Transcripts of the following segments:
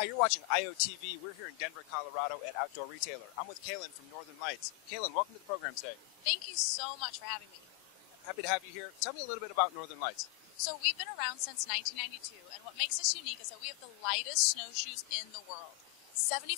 Hi, you're watching IOTV. We're here in Denver, Colorado at Outdoor Retailer. I'm with Kaylin from Northern Lites. Kaylin, welcome to the program today. Thank you so much for having me. Happy to have you here. Tell me a little bit about Northern Lites. So we've been around since 1992, and what makes us unique is that we have the lightest snowshoes in the world, 75%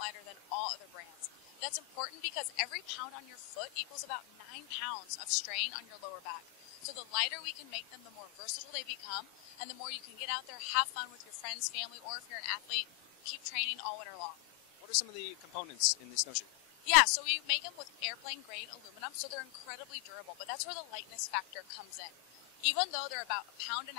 lighter than all other brands. That's important because every pound on your foot equals about 9 pounds of strain on your lower back. So the lighter we can make them, the more versatile they become, and the more you can get out there, have fun with your friends, family, or if you're an athlete, keep training all winter long. What are some of the components in the snowshoe? Yeah, so we make them with airplane grade aluminum, so they're incredibly durable, but that's where the lightness factor comes in. Even though they're about a pound and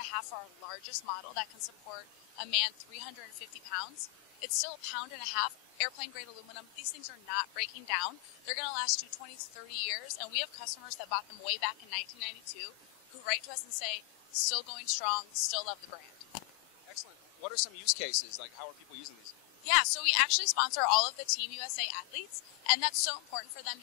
a half for our largest model that can support a man 350 pounds, it's still a pound and a half airplane grade aluminum. These things are not breaking down. They're going to last you 20 to 30 years, and we have customers that bought them way back in 1992 who write to us and say, still going strong, still love the brand. Excellent. What are some use cases? Like, how are people using these? Yeah, so we actually sponsor all of the Team USA athletes, and that's so important for them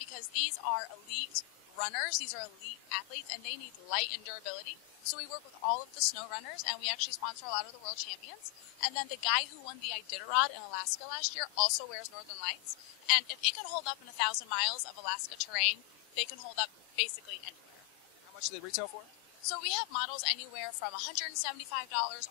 because these are elite runners, these are elite athletes, and they need light and durability. So we work with all of the snow runners, and we actually sponsor a lot of the world champions. And then the guy who won the Iditarod in Alaska last year also wears Northern Lites, and if it can hold up in a thousand miles of Alaska terrain, they can hold up basically anywhere. How much do they retail for? So we have models anywhere from $175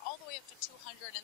all the way up to 239.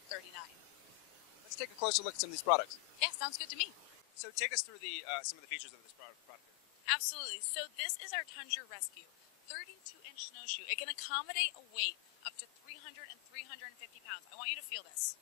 Let's take a closer look at some of these products. Yeah, sounds good to me. So take us through the uh, some of the features of this product. product. Absolutely. So this is our Tundra Rescue. 32-inch snowshoe. It can accommodate a weight up to 300 and 350 pounds. I want you to feel this.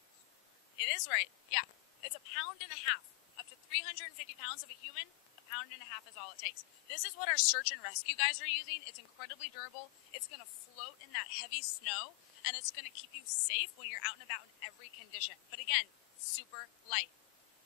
It is right. Yeah. It's a pound and a half. Up to 350 pounds of a human, pound and a half is all it takes. This is what our search and rescue guys are using. It's incredibly durable. It's going to float in that heavy snow, and it's going to keep you safe when you're out and about in every condition. But again, super light.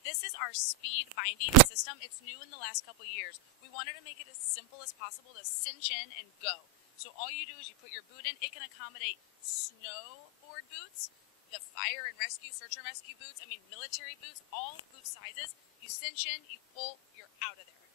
This is our speed binding system. It's new in the last couple years. We wanted to make it as simple as possible to cinch in and go. So all you do is you put your boot in. It can accommodate snowboard boots, the fire and rescue, search and rescue boots, I mean military boots, all boot sizes. You cinch in, you pull, you're out of there.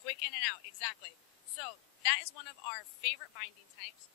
Quick in and out, exactly. So that is one of our favorite binding types.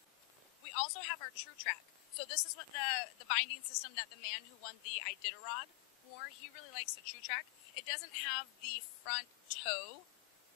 We also have our True Track. So this is what the, the binding system that the man who won the Iditarod wore. He really likes the True Track. It doesn't have the front toe,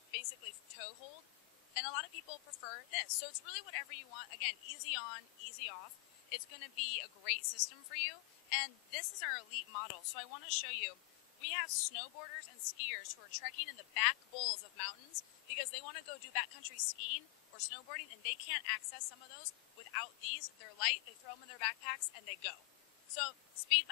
basically toe hold, and a lot of people prefer this. So it's really whatever you want. Again, easy on, easy off. It's going to be a great system for you. And this is our elite model. So I want to show you we have snowboarders and skiers who are trekking in the back bowls of mountains because they want to go do backcountry skiing or snowboarding and they can't access some of those without these. They're light, they throw them in their backpacks, and they go. So, speed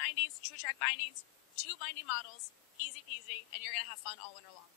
bindings, true track bindings, two binding models, easy peasy, and you're going to have fun all winter long.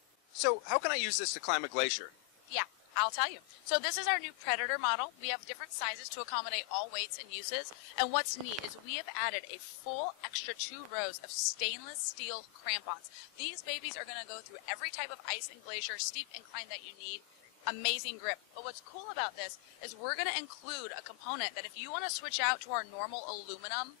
So, how can I use this to climb a glacier? Yeah. I'll tell you. So this is our new Predator model. We have different sizes to accommodate all weights and uses. And what's neat is we have added a full extra two rows of stainless steel crampons. These babies are going to go through every type of ice and glacier, steep incline that you need. Amazing grip. But what's cool about this is we're going to include a component that if you want to switch out to our normal aluminum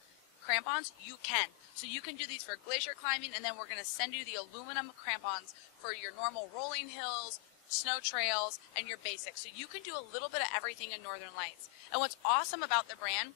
crampons, you can. So you can do these for glacier climbing, and then we're going to send you the aluminum crampons for your normal rolling hills, snow trails, and your basics. So you can do a little bit of everything in Northern Lites. And what's awesome about the brand,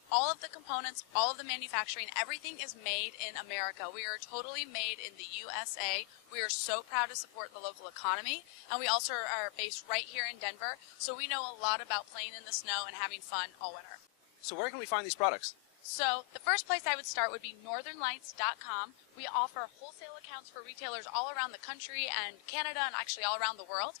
all of the components, all of the manufacturing, everything is made in America. We are totally made in the USA. We are so proud to support the local economy. And we also are based right here in Denver. So we know a lot about playing in the snow and having fun all winter. So where can we find these products? So the first place I would start would be northernlites.com. We offer wholesale accounts for retailers all around the country and Canada and actually all around the world.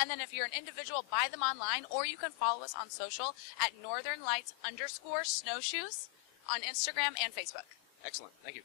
And then if you're an individual, buy them online or you can follow us on social at northernlites underscore snowshoes on Instagram and Facebook. Excellent. Thank you.